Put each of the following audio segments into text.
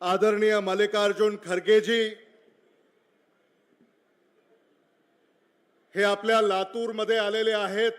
आदरणीय मल्लिकार्जुन खरगेजी हे आपल्या लातूरमध्ये आलेले आहेत.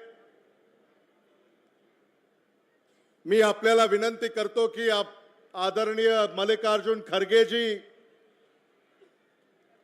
मी आपल्याला विनंती करतो की आप आदरणीय मल्लिकार्जुन खरगेजी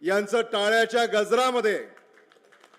यांचं टाळ्याच्या गजरामध्ये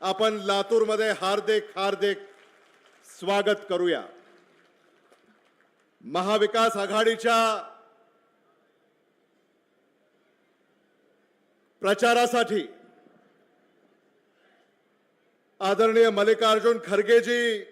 आपण लातूरमध्ये हार्दिक हार्दिक स्वागत करूया. महाविकास आघाडीच्या प्रचारासाठी. आदरणीय मल्लिकार्जुन खरगेजी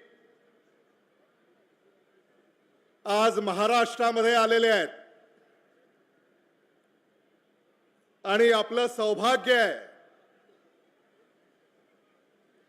आज महाराष्ट्रामध्ये आलेले आहेत. आणि आपलं सौभाग्य आहे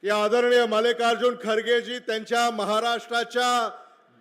की आदरणीय मल्लिकार्जुन खरगेजी त्यांच्या महाराष्ट्राच्या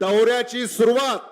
दौऱ्याची सुरुवात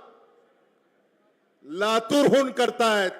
लातूरहून करतायत.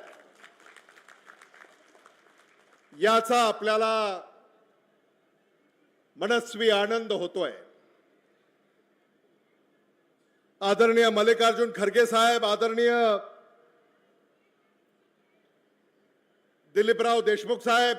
याचा आपल्याला मनस्वी आनंद होतोय. आदरणीय मल्लिकार्जुन खरगे साहेब आदरणीय दिलीपराव देशमुख साहेब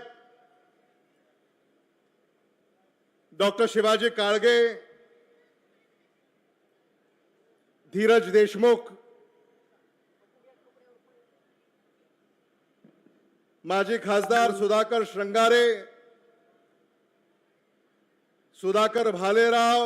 डॉक्टर शिवाजी काळगे धीरज देशमुख माजी खासदार सुधाकर श्रंगारे, सुधाकर भालेराव,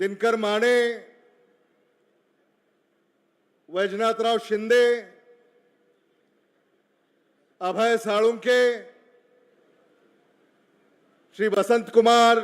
दिनकर माने, वैजनाथराव शिंदे, अभय साळुंके, श्री वसंत कुमार,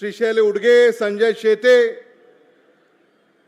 श्री शैल उडगे, संजय शेते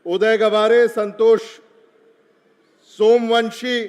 उदय गवारे, संतोष सोमवंशी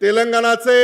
तेलंगणाचे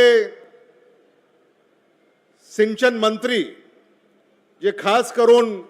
सिंचन मंत्री जे खास करून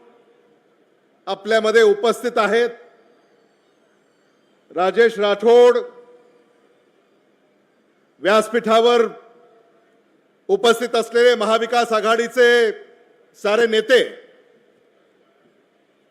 आपल्यामध्ये उपस्थित आहेत राजेश राठोड व्यासपीठावर उपस्थित असलेले महाविकास आघाडीचे सारे नेते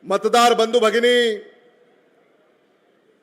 मतदार बंधू भगिनी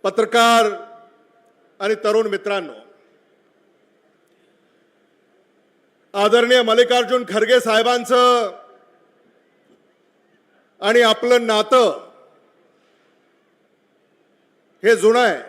पत्रकार आणि तरुण मित्रांनो आदरणीय मल्लिकार्जुन खरगे साहेबांचं आणि आपलं नातं हे जुनं आहे.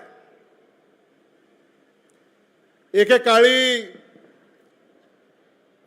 एकेकाळी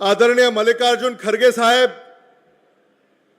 आदरणीय मल्लिकार्जुन खरगे साहेब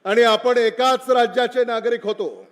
आणि आपण एकाच राज्याचे नागरिक होतो.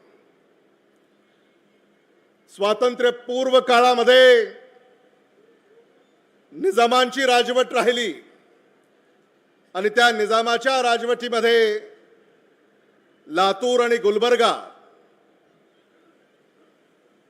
स्वातंत्र्यपूर्व काळामध्ये निजामांची राजवट राहिली आणि त्या निजामाच्या राजवटीमध्ये लातूर आणि गुलबर्गा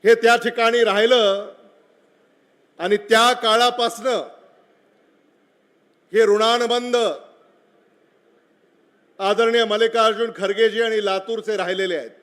हे त्या ठिकाणी राहिलं आणि त्या काळापासनं हे ऋणानुबंध आदरणीय मल्लिकार्जुन खरगेजी आणि लातूरचे राहिलेले आहेत.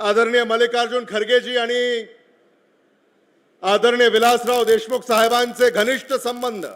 आदरणीय मल्लिकार्जुन खरगेजी आणि आदरणीय विलासराव देशमुख साहेबांचे घनिष्ठ संबंध.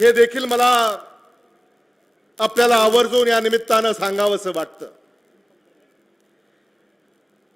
हे देखील मला आपल्याला आवर्जून या निमित्तानं सांगावंसं वाटतं.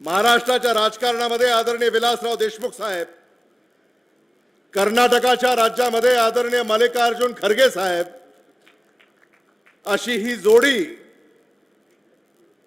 महाराष्ट्राच्या राजकारणामध्ये आदरणीय विलासराव देशमुख साहेब कर्नाटकाच्या राज्यामध्ये आदरणीय मल्लिकार्जुन खरगे साहेब अशी ही जोडी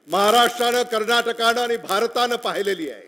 महाराष्ट्रानं कर्नाटकानं आणि भारतानं पाहिलेली आहे.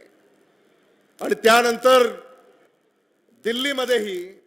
आणि त्यानंतर दिल्लीमध्येही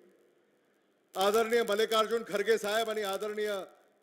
आदरणीय मल्लिकार्जुन खरगे साहेब आणि आदरणीय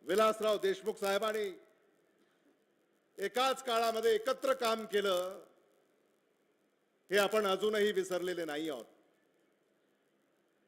विलासराव देशमुख साहेबांनी एकाच काळामध्ये एकत्र काम केलं हे आपण अजूनही विसरलेले नाही आहोत.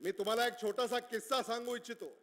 मी तुम्हाला एक छोटासा किस्सा सांगू इच्छितो.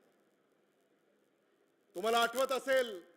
तुम्हाला आठवत असेल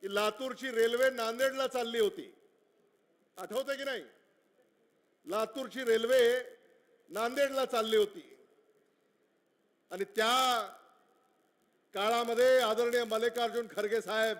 की लातूरची रेल्वे नांदेडला चालली होती. आठवते की नाही? लातूरची रेल्वे नांदेडला चालली होती. आणि त्या काळामध्ये आदरणीय मल्लिकार्जुन खरगे साहेब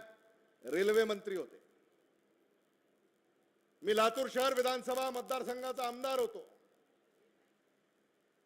रेल्वे मंत्री होते. मी लातूर शहर विधानसभा मतदारसंघाचा आमदार होतो.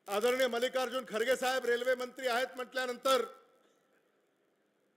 आदरणीय मल्लिकार्जुन खरगे साहेब रेल्वे मंत्री आहेत म्हटल्यानंतर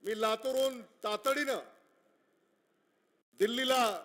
मी लातूरहून तातडीनं दिल्लीला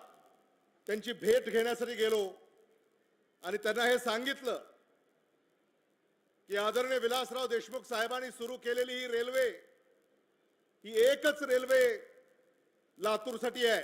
त्यांची भेट घेण्यासाठी गेलो आणि त्यांना हे सांगितलं की आदरणीय विलासराव देशमुख साहेबांनी सुरू केलेली ही रेल्वे ही एकच रेल्वे लातूरसाठी आहे.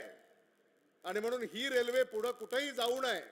आणि म्हणून ही रेल्वे पुढं कुठेही जाऊ नये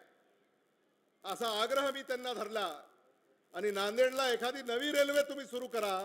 असा आग्रह मी त्यांना धरला. आणि नांदेडला एखादी नवी रेल्वे तुम्ही सुरू करा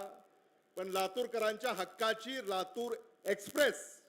पण लातूरकरांच्या हक्काची लातूर एक्सप्रेस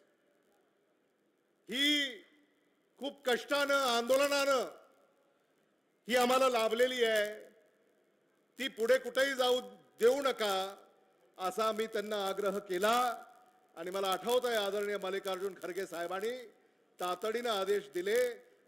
ही खूप कष्टानं आंदोलनानं ही आम्हाला लाभलेली आहे. ती पुढे कुठेही जाऊ देऊ नका असा मी त्यांना आग्रह केला. आणि मला आठवत आहे आदरणीय मल्लिकार्जुन खरगे साहेबांनी तातडीनं आदेश दिले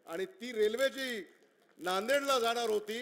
आणि ती रेल्वे जी नांदेडला जाणार होती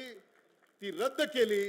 ती रद्द केली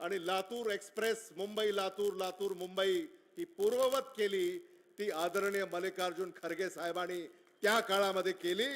आणि लातूर एक्सप्रेस मुंबई लातूर लातूर मुंबई ही पूर्ववत केली. ती आदरणीय मल्लिकार्जुन खरगे साहेबांनी त्या काळामध्ये केली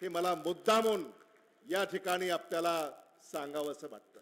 हे मला मुद्दामून या ठिकाणी आपल्याला सांगावंसं वाटतं.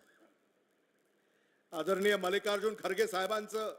आदरणीय मल्लिकार्जुन खरगे साहेबांचं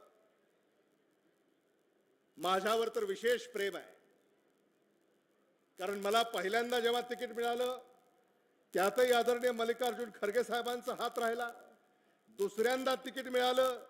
माझ्यावर तर विशेष प्रेम आहे. कारण मला पहिल्यांदा जेव्हा तिकीट मिळालं त्यातही आदरणीय मल्लिकार्जुन खरगे साहेबांचा हात राहिला. दुसऱ्यांदा तिकीट मिळालं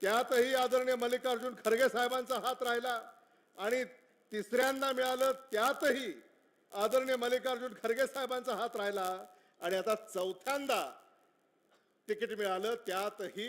त्यातही आदरणीय मल्लिकार्जुन खरगे साहेबांचा हात राहिला. आणि तिसऱ्यांदा मिळालं त्यातही आदरणीय मल्लिकार्जुन खरगे साहेबांचा हात राहिला आणि आता चौथ्यांदा तिकीट मिळालं त्यातही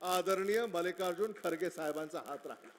आदरणीय मल्लिकार्जुन खरगे साहेबांचा हात राहिला.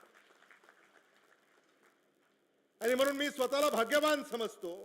आणि म्हणून मी स्वतःला भाग्यवान समजतो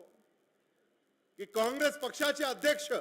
की काँग्रेस पक्षाचे अध्यक्ष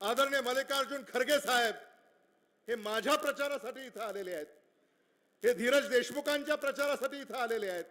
आदरणीय मल्लिकार्जुन खरगे साहेब हे माझ्या प्रचारासाठी इथं आलेले आहेत. हे धीरज देशमुखांच्या प्रचारासाठी इथं आलेले आहेत.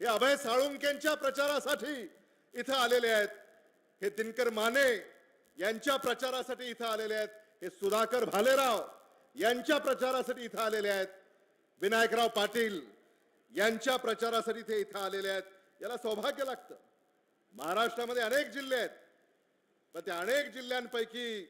हे अभय साळुंकेंच्या प्रचारासाठी इथं आलेले आहेत. हे दिनकर माने यांच्या प्रचारासाठी इथं आलेले आहेत. हे सुधाकर भालेराव यांच्या प्रचारासाठी इथं आलेले आहेत. विनायकराव पाटील यांच्या प्रचारासाठी ते इथं आलेले आहेत. याला सौभाग्य लागतं. महाराष्ट्रामध्ये अनेक जिल्हे आहेत. पण त्या अनेक जिल्ह्यांपैकी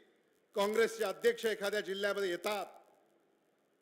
काँग्रेसचे अध्यक्ष एखाद्या जिल्ह्यामध्ये येतात.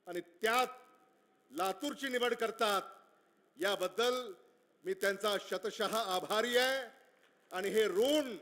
आणि त्यात लातूरची निवड करतात. याबद्दल मी त्यांचा शतशः आभारी आहे. आणि हे ऋण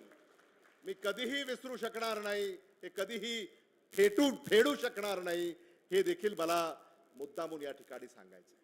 मी कधीही विसरू शकणार नाही. हे कधीही फेटू फेडू शकणार नाही. हे देखील मला मुद्दामून या ठिकाणी सांगायचं आहे.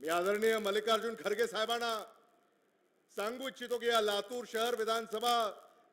मी आदरणीय मल्लिकार्जुन खरगे साहेबांना सांगू इच्छितो की या लातूर शहर विधानसभा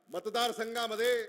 मतदारसंघामध्ये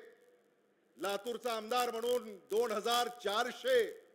लातूरचा आमदार म्हणून दोन हजार चारशे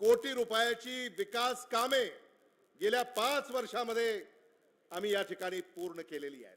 कोटी रुपयाची विकास कामे गेल्या पाच वर्षामध्ये आम्ही या ठिकाणी पूर्ण केलेली आहेत.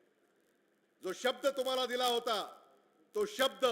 जो शब्द तुम्हाला दिला होता तो शब्द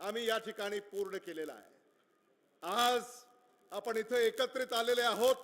आम्ही या ठिकाणी पूर्ण केलेला आहे. आज आपण इथं एकत्रित आलेले आहोत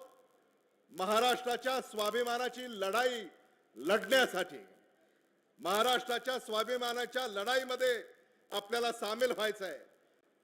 महाराष्ट्राच्या स्वाभिमानाची लढाई लढण्यासाठी. महाराष्ट्राच्या स्वाभिमानाच्या लढाईमध्ये आपल्याला सामील व्हायचं आहे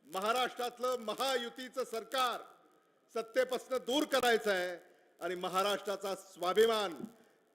महाराष्ट्रातलं महायुतीचं सरकार सत्तेपासून दूर करायचं आहे आणि महाराष्ट्राचा स्वाभिमान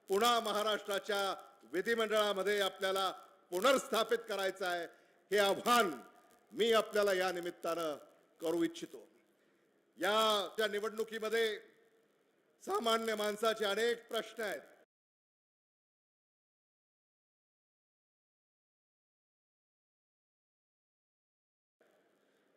पुन्हा महाराष्ट्राच्या विधिमंडळामध्ये आपल्याला पुनर्स्थापित करायचं आहे हे आव्हान मी आपल्याला या निमित्तानं करू इच्छितो. या त्या निवडणुकीमध्ये सामान्य माणसाचे अनेक प्रश्न आहेत.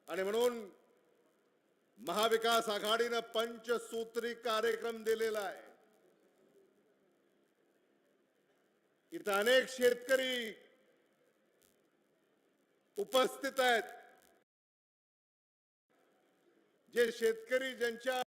आणि म्हणून महाविकास आघाडीनं पंचसूत्री कार्यक्रम दिलेला आहे. इथं अनेक शेतकरी उपस्थित आहेत. जे शेतकरी ज्यांच्या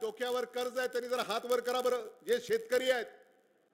डोक्यावर कर्ज आहे त्यांनी जरा हात वर करा बरं. जे शेतकरी आहेत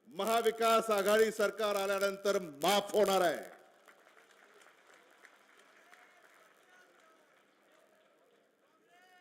महाविकास आघाडी सरकार आल्यानंतर माफ होणार आहे.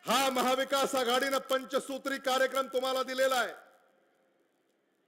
हा महाविकास आघाडीनं पंचसूत्री कार्यक्रम तुम्हाला दिलेला आहे.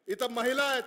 इथं महिला आहेत.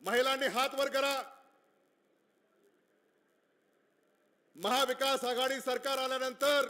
महिलांनी हात वर करा. महाविकास आघाडी सरकार आल्यानंतर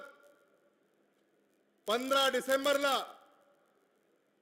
पंधरा डिसेंबरला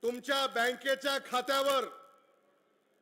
तुमच्या बँकेच्या खात्यावर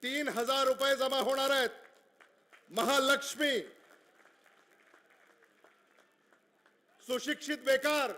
तीन हजार रुपये जमा होणार आहेत. महालक्ष्मी. सुशिक्षित बेकार.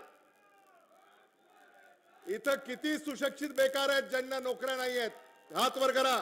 इथं किती सुशिक्षित बेकार आहेत ज्यांना नोकऱ्या नाही आहेत? हात वर करा.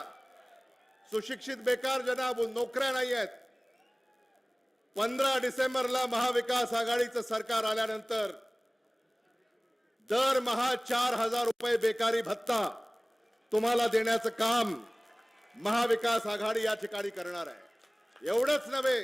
सुशिक्षित बेकार ज्यांना नोकऱ्या नाही आहेत. पंधरा डिसेंबरला महाविकास आघाडीचं सरकार आल्यानंतर दरमहा चार हजार रुपये बेकारी भत्ता तुम्हाला देण्याचं काम महाविकास आघाडी या ठिकाणी करणार आहे. एवढंच नव्हे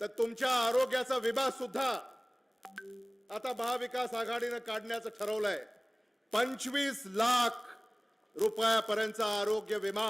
तर तुमच्या आरोग्याचा विभाग सुद्धा आता महाविकास आघाडीनं काढण्याचं ठरवलंय. पंचवीस लाख रुपयापर्यंतचा आरोग्य विमा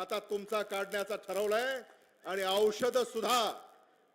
आता तुमचा काढण्याचा ठरवलंय. आणि औषध सुद्धा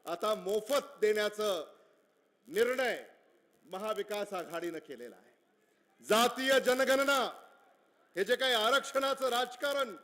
आता मोफत देण्याचं निर्णय महाविकास आघाडीनं केलेला आहे. जातीय जनगणना हे जे काही आरक्षणाचं राजकारण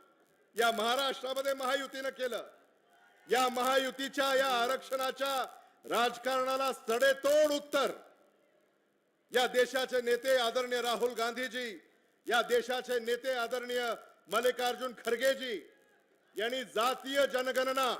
या महाराष्ट्रामध्ये महायुतीनं केलं या महायुतीच्या या आरक्षणाच्या राजकारणाला सडेतोड उत्तर. या देशाचे नेते आदरणीय राहुल गांधीजी या देशाचे नेते आदरणीय मल्लिकार्जुन खरगेजी यांनी जातीय जनगणना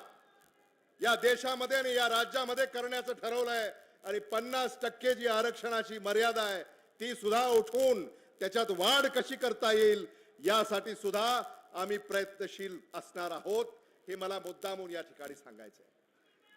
या देशामध्ये आणि या राज्यामध्ये करण्याचं ठरवलंय आणि पन्नास टक्के जी आरक्षणाची मर्यादा आहे ती सुद्धा उठवून त्याच्यात वाढ कशी करता येईल यासाठी सुद्धा आम्ही प्रयत्नशील असणार आहोत हे मला मुद्दामून या ठिकाणी सांगायचं आहे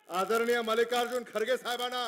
आदरणीय मल्लिकार्जुन खरगे साहेबांना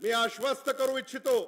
मी आश्वस्त करू इच्छितो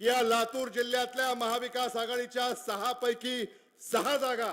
की या लातूर जिल्ह्यातल्या महाविकास आघाडीच्या सहा पैकी सहा जागा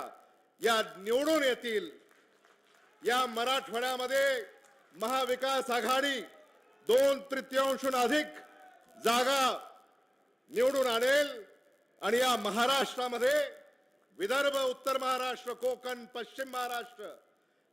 या निवडून येतील. या मराठवाड्यामध्ये महाविकास आघाडी दोन तृतीयांशून अधिक जागा निवडून आणेल आणि या महाराष्ट्रामध्ये विदर्भ उत्तर महाराष्ट्र कोकण पश्चिम महाराष्ट्र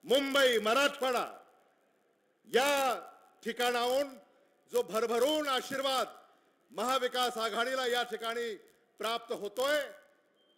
मुंबई मराठवाडा या ठिकाणाहून जो भरभरून आशीर्वाद महाविकास आघाडीला या ठिकाणी प्राप्त होतोय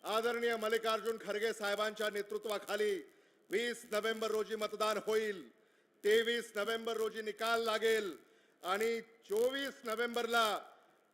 आदरणीय मल्लिकार्जुन खरगे साहेबांच्या नेतृत्वाखाली वीस नोव्हेंबर रोजी मतदान होईल तेवीस नोव्हेंबर रोजी निकाल लागेल आणि चोवीस नोव्हेंबरला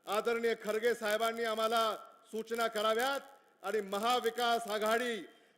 आदरणीय खरगे साहेबांनी आम्हाला सूचना कराव्यात आणि महाविकास आघाडी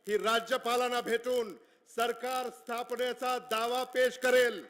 ही राज्यपालांना भेटून सरकार स्थापनेचा दावा पेश करेल.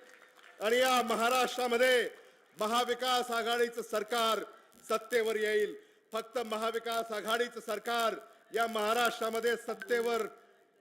आणि या महाराष्ट्रामध्ये महाविकास आघाडीचं सरकार सत्तेवर येईल. फक्त महाविकास आघाडीचं सरकार या महाराष्ट्रामध्ये सत्तेवर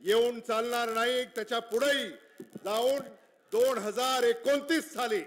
येऊन चालणार नाही. त्याच्या पुढेही जाऊन दोन हजार एकोणतीस साली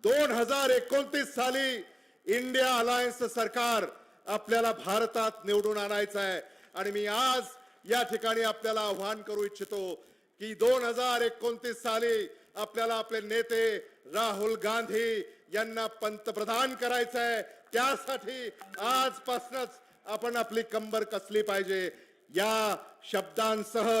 दोन हजार एकोणतीस साली इंडिया अलायन्स सरकार आपल्याला भारतात निवडून आणायचं आहे. आणि मी आज या ठिकाणी आपल्याला आव्हान करू इच्छितो की दोन हजार एकोणतीस साली आपल्याला आपले नेते राहुल गांधी यांना पंतप्रधान करायचं आहे त्यासाठी आजपासूनच आपण आपली कंबर कसली पाहिजे? या शब्दांसह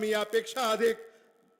मी यापेक्षा अधिक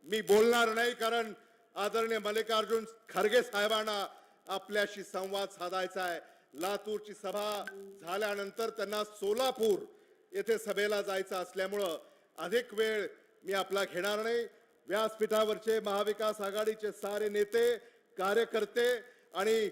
मी बोलणार नाही कारण आदरणीय मल्लिकार्जुन खरगे साहेबांना आपल्याशी संवाद साधायचा आहे लातूरची सभा झाल्यानंतर त्यांना सोलापूर येथे सभेला जायचं असल्यामुळं अधिक वेळ मी आपला घेणार नाही. व्यासपीठावरचे महाविकास आघाडीचे सारे नेते कार्यकर्ते आणि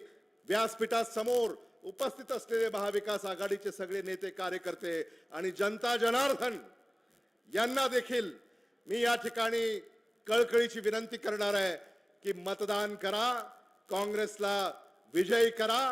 व्यासपीठासमोर उपस्थित असलेले महाविकास आघाडीचे सगळे नेते कार्यकर्ते आणि जनता जनार्दन यांना देखील मी या ठिकाणी कळकळीची विनंती करणार आहे की मतदान करा काँग्रेसला विजयी करा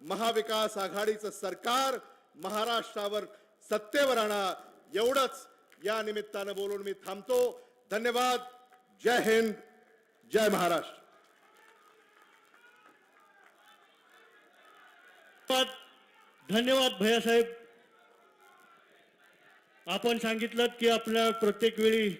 महाविकास आघाडीचं सरकार महाराष्ट्रावर सत्तेवर आणा. एवढंच या निमित्तानं बोलून मी थांबतो. धन्यवाद. जय हिंद जय महाराष्ट्र। धन्यवाद भैयासाहेब आपण सांगितलं की आपल्या प्रत्येक वेळी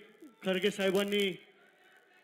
खरगे साहेबांनी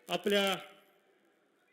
आपल्या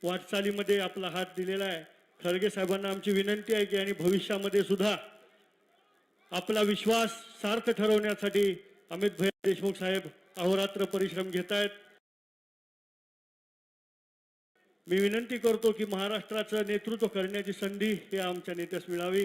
वाटचालीमध्ये आपला हात दिलेला आहे. खरगे साहेबांना आमची विनंती आहे की आणि भविष्यामध्ये सुद्धा आपला विश्वास सार्थ ठरवण्यासाठी अमित भैया देशमुख साहेब अहोरात्र परिश्रम घेत आहेत मी विनंती करतो की महाराष्ट्राचं नेतृत्व करण्याची संधी ही आमच्या नेत्यास मिळावी.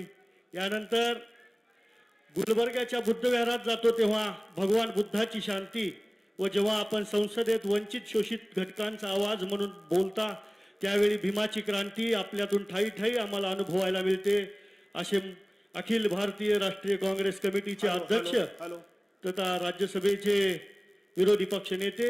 यानंतर गुलबर्ग्याच्या बुद्धविहारात जातो तेव्हा भगवान बुद्धाची शांती व जेव्हा आपण संसदेत वंचित शोषित घटकांचा आवाज म्हणून बोलता त्यावेळी भीमाची क्रांती आपल्यातून ठाई ठाई आम्हाला अनुभवायला मिळते. असे अखिल भारतीय राष्ट्रीय काँग्रेस कमिटीचे अध्यक्ष तथा राज्यसभेचे विरोधी पक्ष नेते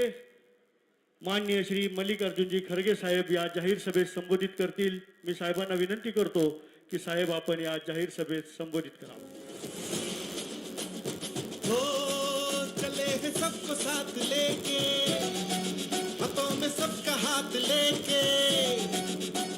माननीय श्री मल्लिकार्जुनजी खरगे साहेब या जाहीर सभेत संबोधित करतील. मी साहेबांना विनंती करतो की साहेब, आपण या जाहीर सभेत संबोधित करावं. हो, चले हैं सबको साथ लेके, हाथों में सबका हाथ लेके,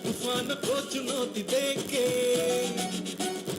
तूफ़ान को चुनौती देके,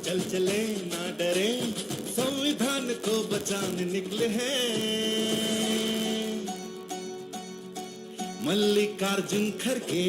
चल चले ना डरे, संविधान को बचाने निकले हैं। मल्लिकार्जुन खरगे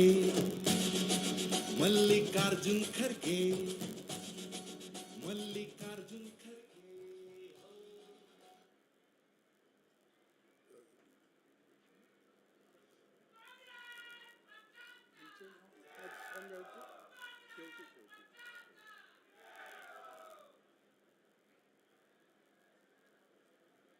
मल्लिकार्जुन खरगे.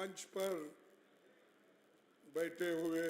मंच पर बैठे हुए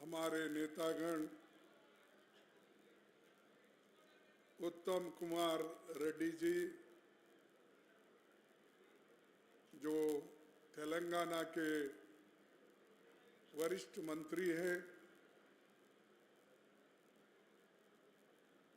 हमारे नेतागण, उत्तम कुमार रेड्डी जी, जो तेलंगाना के वरिष्ठ मंत्री हैं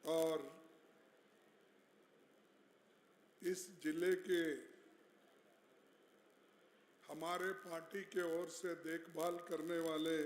और इस ज़िले के हमारे पार्टी के ओर से देखभाल करने वाले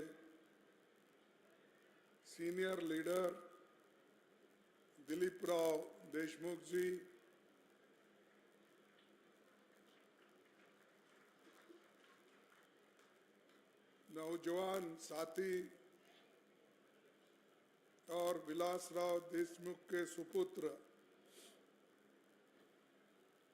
सीनियर लीडर दिलीप राव देशमुख जी, नौजवान साथी और विलास राव देशमुख के सुपुत्र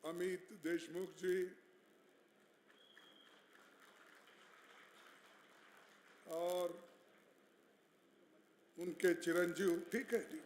अमित देशमुख जी। और उनके चिरंजीव, ठीक है ठीक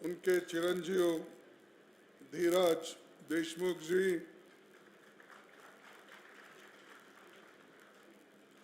उनके चिरंजीव धीरज देशमुख जी।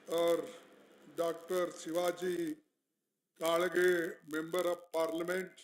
और doctor Shivaji Kalge member of parliament.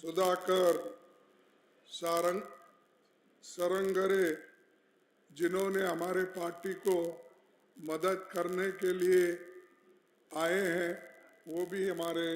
Sudhakar, Sarang, Sarangre, जिन्होंने हमारे पार्टी को मदद करने के लिए आए हैं, वो भी हमारे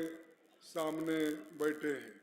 सामने बैठे हैं।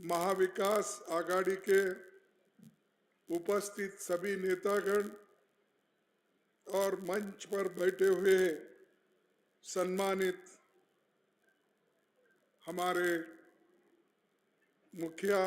महाविकास आघाड़ी के उपस्थित सभी नेतागण और मंच पर बैठे हुए सम्मानित हमारे मुखिया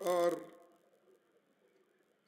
और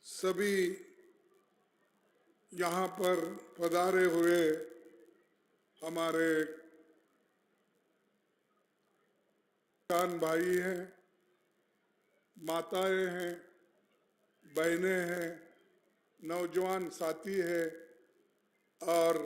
सभी यहाँ पर पधारे हुए हमारे किसान भाई हैं, माताएँ हैं, बहनें हैं, नौजवान साथी हैं और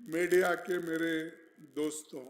मीडिया के मेरे दोस्तों,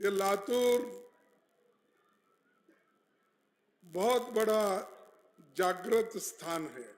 ये लातूर बहुत बड़ा जागृत स्थान है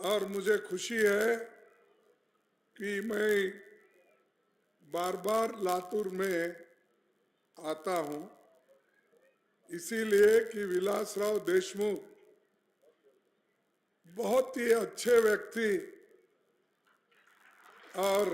और मुझे खुशी है कि मैं बार बार लातूर में आता हूँ। इसीलिए कि विलासराव देशमुख बहुत ही अच्छे व्यक्ति और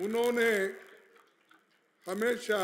उन्होंने हमेशा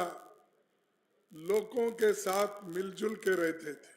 लोगों के साथ मिलजुल के रहते थे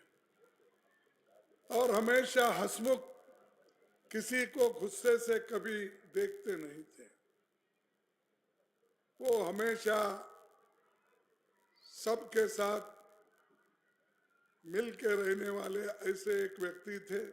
और हमेशा हसमुख किसी को गुस्से से कभी देखते नहीं थे। वो हमेशा सबके साथ मिल के रहने वाले ऐसे एक व्यक्ति थे।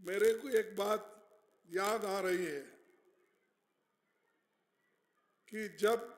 मेरे को एक बात याद आ रही है कि जब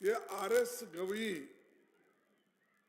ये आर एस गवी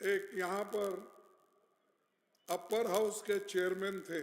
एक यहाँ पर अपर हाउस के चेयरमैन थे,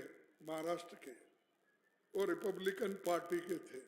महाराष्ट्र के, वो रिपब्लिकन पार्टी के थे।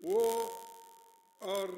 वो और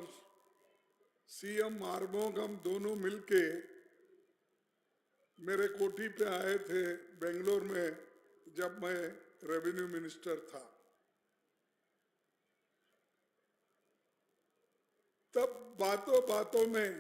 सीएम आर्मोगम दोनों मिलके मेरे कोठी पे आए थे, बेंगलोर में जब मैं रेवेन्यू मिनिस्टर था, तब बातों बातों में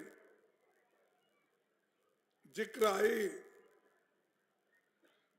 ज़िक्र आई।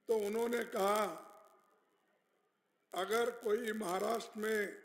तो उन्होंने कहा, अगर कोई महाराष्ट्र में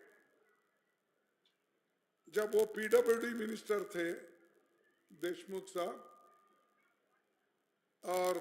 जब वो पीडब्ल्यूडी मिनिस्टर थे, देशमुख साहब, और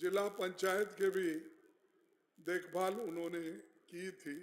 जिला पंचायत के भी देखभाल उन्होंने की थी।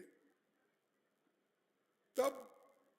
तब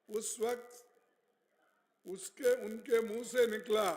उस वक्त उसके, उनके मुँह से निकला,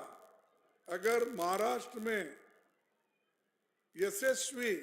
अगर महाराष्ट्र में यशस्वी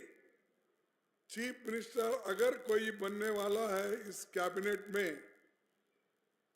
चीफ मिनिस्टर अगर कोई बनने वाला है इस कैबिनेट में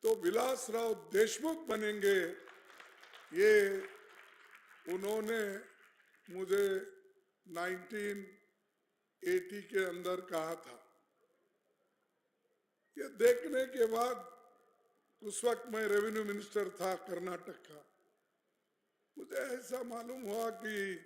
तो विलासराव देशमुख बनेंगे। ये उन्होंने मुझे 1980 के अंदर कहा था ये देखने के बाद उस वक्त मैं रेवेन्यू मिनिस्टर था कर्नाटक का। मुझे ऐसा मालूम हुआ कि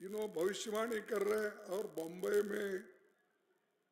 यू नो भविष्यवाणी कर रहे और बॉम्बे में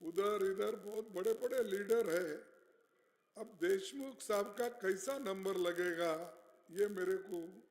उधर इधर बहुत बड़े बड़े लीडर है। अब देशमुख साहब का कैसा नंबर लगेगा, ये मेरे को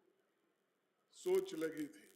सोच लगी थी।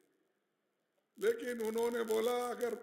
लेकिन उन्होंने बोला, अगर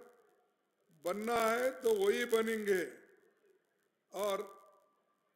बनना है तो वही बनेंगे। और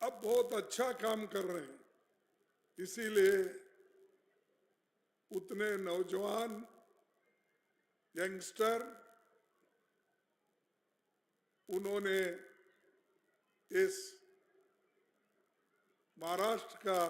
अब बहुत अच्छा काम कर रहे हैं। इसीलिए उतने नौजवान, यंगस्टर, उन्होंने इस महाराष्ट्र का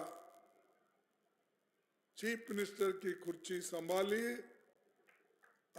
चीफ मिनिस्टर की कुर्सी संभाली।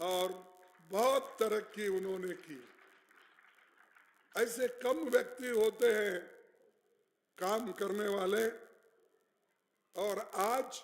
और बहुत तरक्की उन्होंने की। ऐसे कम व्यक्ति होते हैं, काम करने वाले, और आज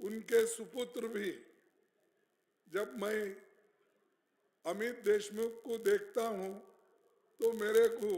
उनके सुपुत्र भी, जब मैं अमित देशमुख को देखता हूँ तो मेरे को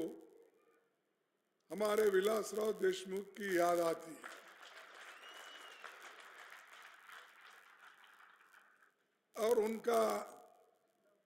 हमारे विलासराव देशमुख की याद आती है। और उनका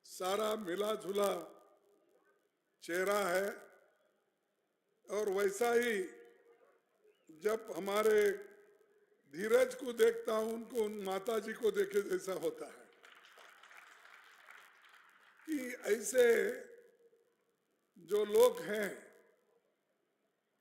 सारा मिला जुला चेहरा है। और वैसा ही जब हमारे धीरज को देखता हूँ, उनको उन माता जी को देखे जैसा होता है। कि ऐसे जो लोग हैं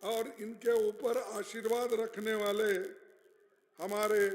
और इनके ऊपर आशीर्वाद रखने वाले हमारे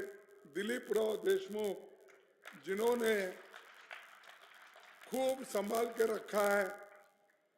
दिलीप राव देशमुख जिन्होंने खूब संभाल के रखा है,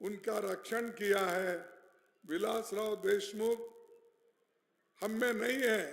उनका रक्षण किया है विलासराव देशमुख हम में नहीं है,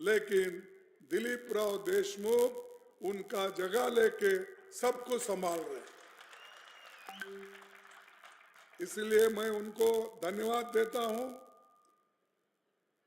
लेकिन दिलीप राव देशमुख उनका जगह लेके सबको संभाल रहे। इसलिए मैं उनको धन्यवाद देता हूँ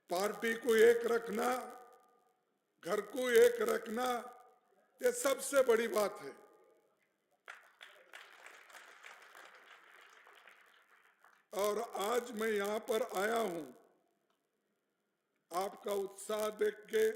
पार्टी को एक रखना, घर को एक रखना ये सबसे बड़ी बात है। और आज मैं यहाँ पर आया हूँ, आपका उत्साह देख के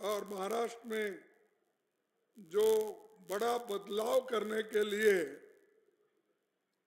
और महाराष्ट्र में जो बड़ा बदलाव करने के लिए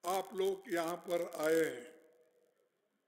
आप लोग यहाँ पर आए हैं।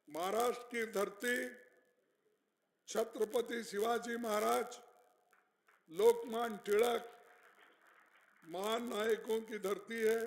महाराष्ट्र की धरती छत्रपति शिवाजी महाराज लोकमान टिड़क महान नायकों की धरती है,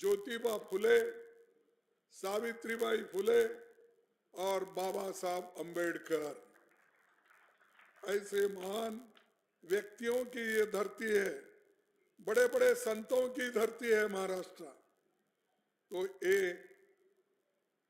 ज्योतिबा फुले, सावित्रीबाई फुले और बाबा साहब अंबेडकर। ऐसे महान व्यक्तियों की ये धरती है बड़े बड़े संतों की धरती है महाराष्ट्र। तो ये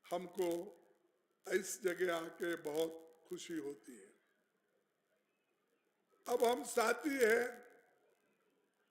हमको इस जगह आके बहुत खुशी होती है। अब हम साथी हैं।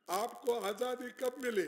आपको आज़ादी कब मिली?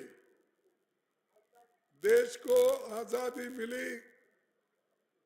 देश को आज़ादी मिली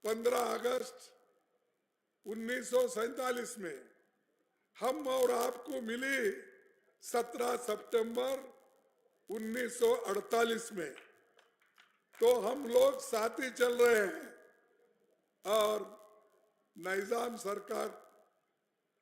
15 अगस्त 1947 में। हम और आपको मिली 17 सितंबर 1948 में। तो हम लोग साथ चल रहे हैं। और निज़ाम सरकार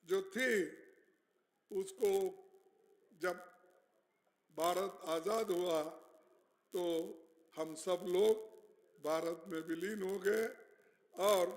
जो थी उसको जब भारत आज़ाद हुआ तो हम सब लोग भारत में विलीन हो गए और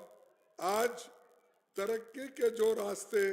आज तरक्की के जो रास्ते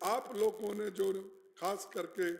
आप लोगों ने जो खास करके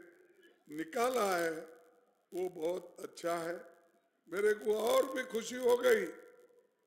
निकाला है, वो बहुत अच्छा है। मेरे को और भी खुशी हो गई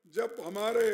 जब हमारे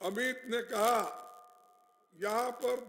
अमित ने कहा यहाँ पर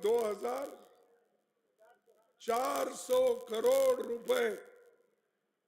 2400 करोड़ रुपए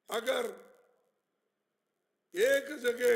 अगर एक जगह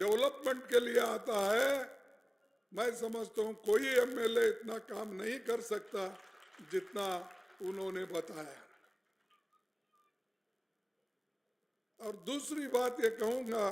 डेवलपमेंट के लिए आता है, मैं समझता हूँ कोई एमएलए इतना काम नहीं कर सकता जितना उन्होंने बताया। और दूसरी बात ये कहूँगा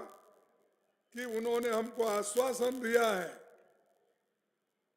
कि उन्होंने हमको आश्वासन दिया है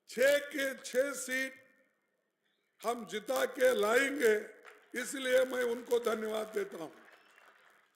छह के छह सीट हम जिता के लाएँगे, इसलिए मैं उनको धन्यवाद देता हूँ।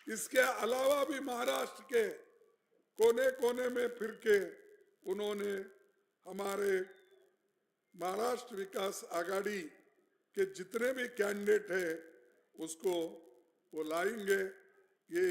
इसके अलावा भी महाराष्ट्र के कोने कोने में फिर के उन्होंने हमारे महाराष्ट्र विकास आघाड़ी के जितने भी कैंडिडेट है, उसको वो लाएँगे। ये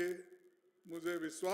मुझे विश्वास